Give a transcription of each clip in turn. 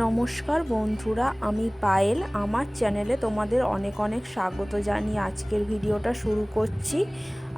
নমস্কার বন্ধুরা, আমি পায়েল। আমার চ্যানেলে তোমাদের অনেক অনেক স্বাগত জানিয়ে আজকের ভিডিওটা শুরু করছি।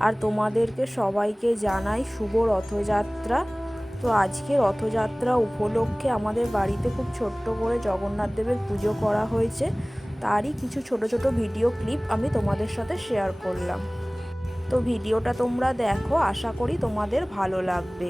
আর তোমাদেরকে সবাইকে জানাই শুভ রথযাত্রা। তো আজকে রথযাত্রা উপলক্ষে আমাদের বাড়িতে খুব ছোট্ট করে জগন্নাথ দেবের পুজো করা হয়েছে। তারই কিছু ছোট ছোট ভিডিও ক্লিপ আমি তোমাদের সাথে শেয়ার করলাম। তো ভিডিওটা তোমরা দেখো, আশা করি তোমাদের ভালো লাগবে।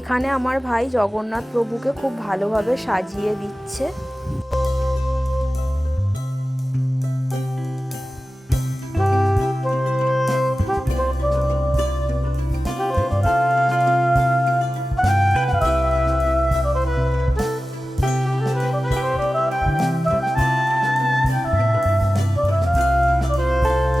এখানে আমার ভাই জগন্নাথ প্রভুকে খুব ভালোভাবে সাজিয়ে দিচ্ছে।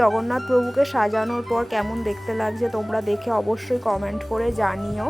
জগন্নাথ প্রভুকে সাজানোর পর কেমন দেখতে লাগছে তোমরা দেখে অবশ্যই কমেন্ট করে জানিও।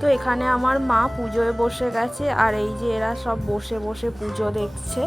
তো এখানে আমার মা পুজোয় বসে গেছে, আর এই যে এরা সব বসে বসে পুজো দেখছে।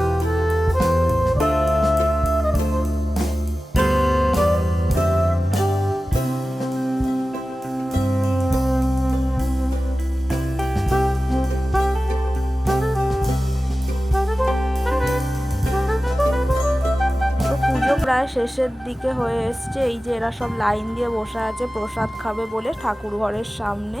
প্রায় শেষের দিকে হয়ে এসছে। এই যে এরা সব লাইন দিয়ে বসে আছে, প্রসাদ খাবে বলে ঠাকুর ঘরের সামনে।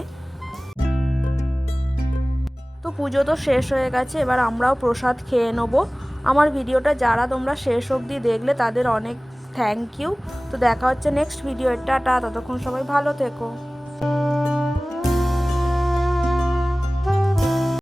তো পুজো তো শেষ হয়ে গেছে, এবার আমরাও প্রসাদ খেয়ে নেব। আমার ভিডিওটা যারা তোমরা শেষ অবধি দেখলে তাদের অনেক থ্যাংক ইউ তো দেখা হচ্ছে নেক্সট ভিডিও টাটা, ততক্ষণ সবাই ভালো থেকো।